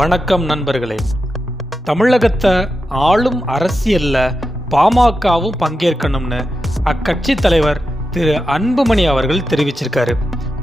வணக்கம் நண்பர்களே. தமிழகத்தை ஆளும் அரசியல்ல பாமகவும் பங்கேற்கணும்னு அக்கட்சி தலைவர் திரு அன்புமணி அவர்கள் தெரிவிச்சிருக்காரு.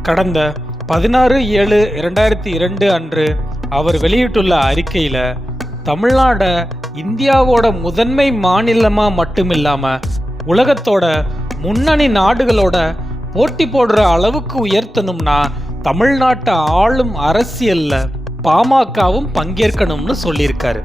கடந்த பதினாறு ஏழு இரண்டாயிரத்தி இரண்டு அன்று அவர் வெளியிட்டுள்ள அறிக்கையில் தமிழ்நாடை இந்தியாவோட முதன்மை மாநிலமாக மட்டும் இல்லாமல் உலகத்தோட முன்னணி நாடுகளோட போட்டி போடுற அளவுக்கு உயர்த்தணும்னா தமிழ்நாட்டை ஆளும் அரசியல்ல பாமகவும் பங்கேற்கணும்னு சொல்லியிருக்காரு.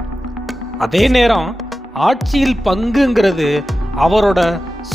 அதே நேரம் ஆட்சியில் பங்குங்கிறது அவரோட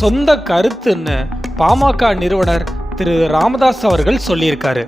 சொந்த கருத்துன்னு பாமக நிறுவனர் திரு ராமதாஸ் அவர்கள் சொல்லியிருக்காரு.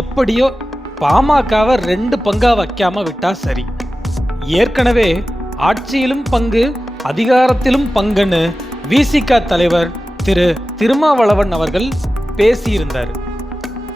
எப்படியோ பாமகவை ரெண்டு பங்காக வைக்காம விட்டா சரி. ஏற்கனவே ஆட்சியிலும் பங்கு அதிகாரத்திலும் பங்குன்னு விசிக தலைவர் திரு திருமாவளவன் அவர்கள் பேசியிருந்தார்.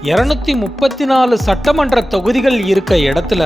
இருநூத்தி முப்பத்தி நாலு சட்டமன்ற தொகுதிகள் இருக்க இடத்துல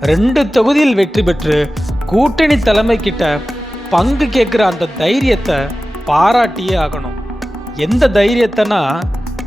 ரெண்டு தொகுதியில் வெற்றி பெற்று கூட்டணி தலைமை கிட்ட பங்கு கேட்குற அந்த தைரியத்தை பாராட்டியே ஆகணும். எந்த தைரியத்தைனா?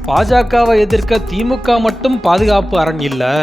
பாஜகவை எதிர்க்க திமுக மட்டும் பாதுகாப்பு அரண் இல்லை.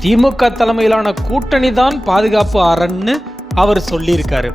திமுக தலைமையிலான கூட்டணி தான் பாதுகாப்பு அரண்னு அவர் சொல்லியிருக்காரு.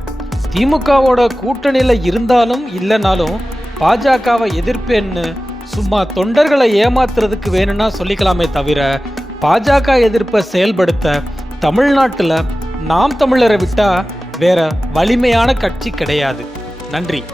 திமுகவோட கூட்டணியில் இருந்தாலும் இல்லைனாலும் பாஜகவை எதிர்ப்பேன்னு சும்மா தொண்டர்களை ஏமாத்துறதுக்கு வேணும்னா சொல்லிக்கலாமே தவிர பாஜக எதிர்ப்பை செயல்படுத்த தமிழ்நாட்டில் நாம் தமிழரை விட்டா வேற வலிமையான கட்சி கிடையாது. நன்றி.